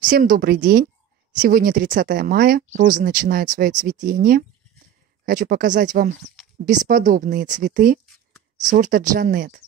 Всем добрый день! Сегодня 30 мая, розы начинают свое цветение. Хочу показать вам бесподобные цветы сорта Джанет.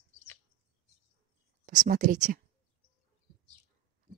Посмотрите.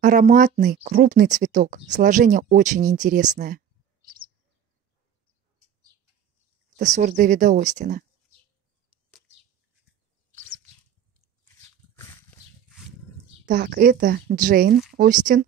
Ароматный, крупный цветок. Сложение очень интересное. Это сорт Дэвида Остина. Так, это Джейн Остин.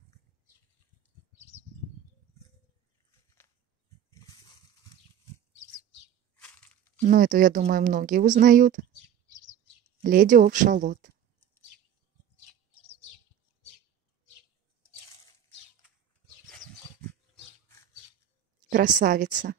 Ну, эту, я думаю, многие узнают. Леди оф Шалот. Красавица.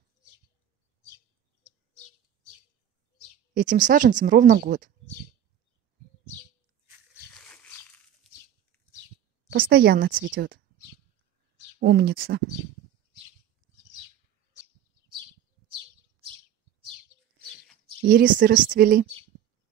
Этим саженцам ровно год. Постоянно цветет. Умница. Ирисы расцвели.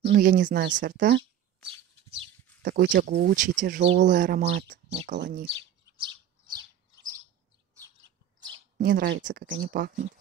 Ну, я не знаю сорта. Такой тягучий, тяжелый аромат около них. Мне нравится, как они пахнут.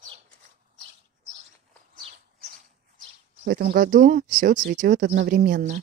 В этом году все цветет одновременно.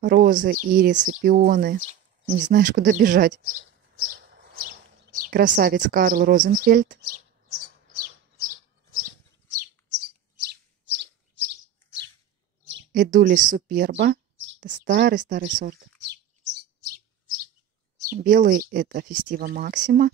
Розы, ирисы, пионы. Не знаешь, куда бежать. Красавец Карл Розенфельд Эдулис суперба. Это старый-старый сорт. Белый это фестива максима.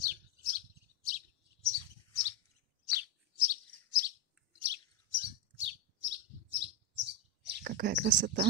Какая красота.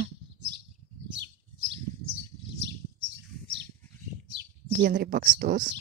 Генри Бакстос.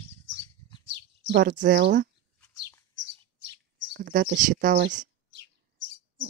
Барзелла. Когда-то считалась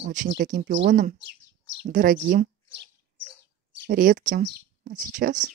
очень таким пионом дорогим, редким. А сейчас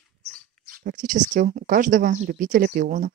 практически у каждого любителя пионов.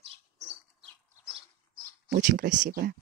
Очень красивая.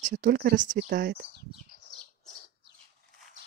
Все только расцветает.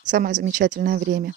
Самое замечательное время.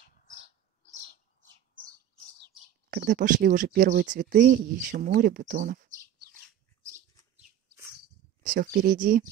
Когда пошли уже первые цветы и еще море бутонов. Все впереди.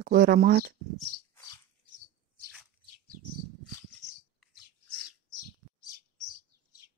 Какой аромат.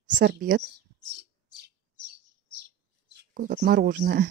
Сорбет. Такой как мороженое.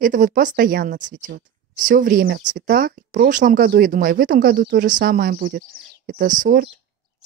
Это вот постоянно цветет. Все время в цветах. В прошлом году, я думаю, в этом году то же самое будет. Это сорт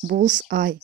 Bull's Eye.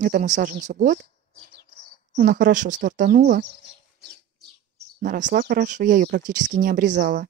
Этому саженцу год. Она хорошо стартанула. Наросла хорошо. Я ее практически не обрезала.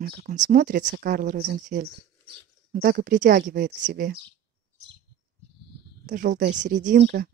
А как он смотрится, Карл Розенфельд. Он так и притягивает к себе. Это желтая серединка.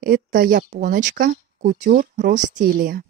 Это японочка Кутюр Ростилия.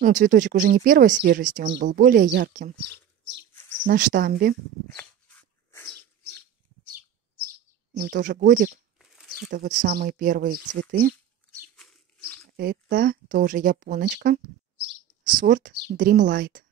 Ну, цветочек уже не первой свежести, он был более ярким на штамбе. Им тоже годик. Это вот самые первые цветы. Это тоже японочка. Сорт Dreamlight.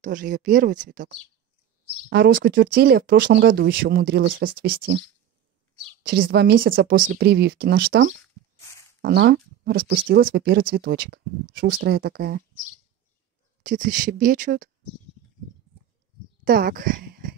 Тоже ее первый цветок. А роску тюртилия в прошлом году еще умудрилась расцвести. Через два месяца после прививки на штамп она распустила свой первый цветочек. Шустрая такая. Птицы щебечут. Так,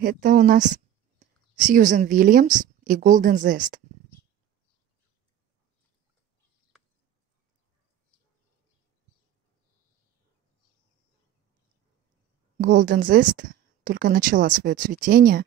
это у нас Сьюзен Вильямс и Голден Зест. Голден Зест только начала свое цветение.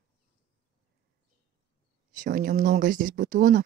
Все, у нее много здесь бутонов.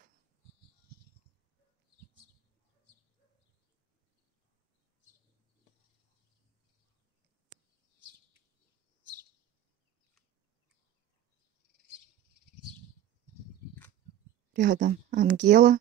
Рядом Ангела.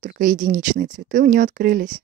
Только единичные цветы у нее открылись.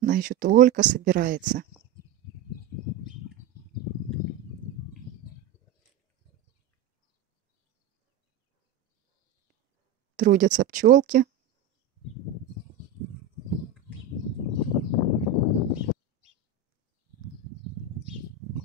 Она еще только собирается. Трудятся пчелки.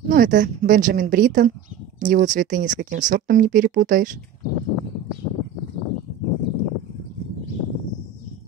Ну, это Бенджамин Бриттон. Его цветы ни с каким сортом не перепутаешь.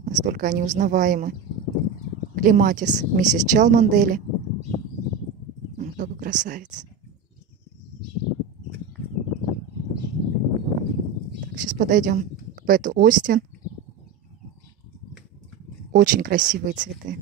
Настолько они узнаваемы. Клематис, миссис Чалмандели. Какой красавец. Так, сейчас подойдем к Пэту Остин. Очень красивые цветы.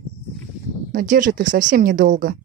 Но держит их совсем недолго.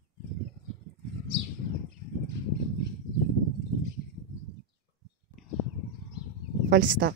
Фальстав.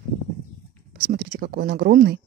Посмотрите, какой он огромный.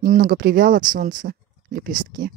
Немного привял от солнца лепестки.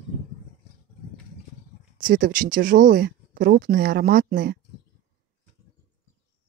Цветы очень тяжелые, крупные, ароматные.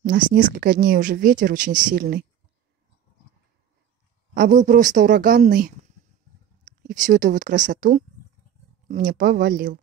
У нас несколько дней уже ветер очень сильный. А был просто ураганный. И всю эту вот красоту мне повалил.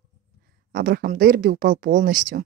Абрахам Дерби упал полностью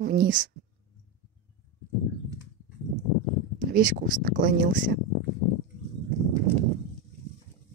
вниз. Весь куст наклонился.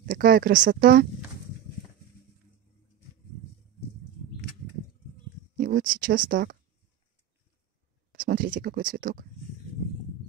Такая красота. И вот сейчас так. Посмотрите, какой цветок.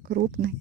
Крупный.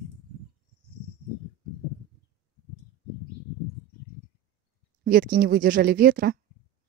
Ветки не выдержали ветра.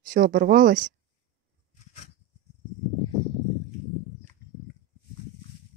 Все оборвалось.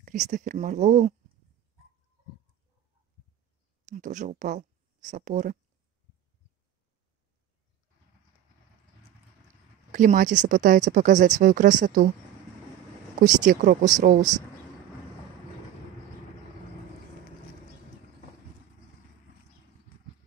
Кристофер Марлоу. Тоже упал с опоры. Клематисы пытаются показать свою красоту в кусте Крокус Роуз.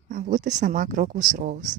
А вот и сама Крокус Роуз.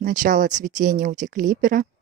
Начало цветения у.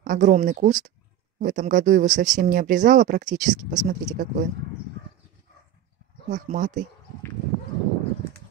Огромный куст. В этом году его совсем не обрезала практически. Посмотрите, какой он. Лохматый.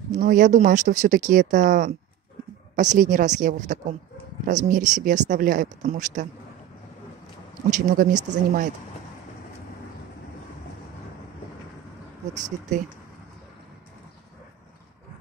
Но я думаю, что все-таки это последний раз я его в таком размере себе оставляю, потому что очень много места занимает. Вот цветы.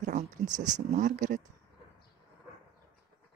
Краун принцесса Маргарет.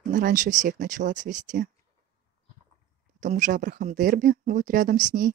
Она раньше всех начала цвести. Потом уже Абрахам Дерби, вот рядом с ней.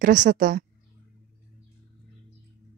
Красота.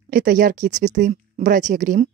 Это яркие цветы братья Грим.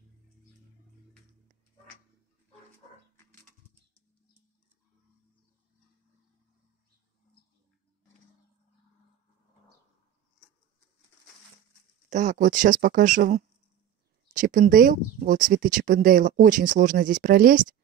Так, вот сейчас покажу Чиппендейл. Вот цветы Чиппендейла. Очень сложно здесь пролезть.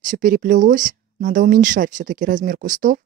Все переплелось. Надо уменьшать все-таки размер кустов.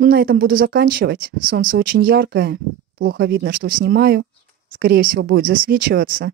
Ну, на этом буду заканчивать. Солнце очень яркое. Плохо видно, что снимаю. Скорее всего, будет засвечиваться.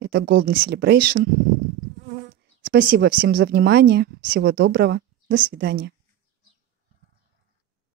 Это Golden Celebration. Спасибо всем за внимание. Всего доброго. До свидания.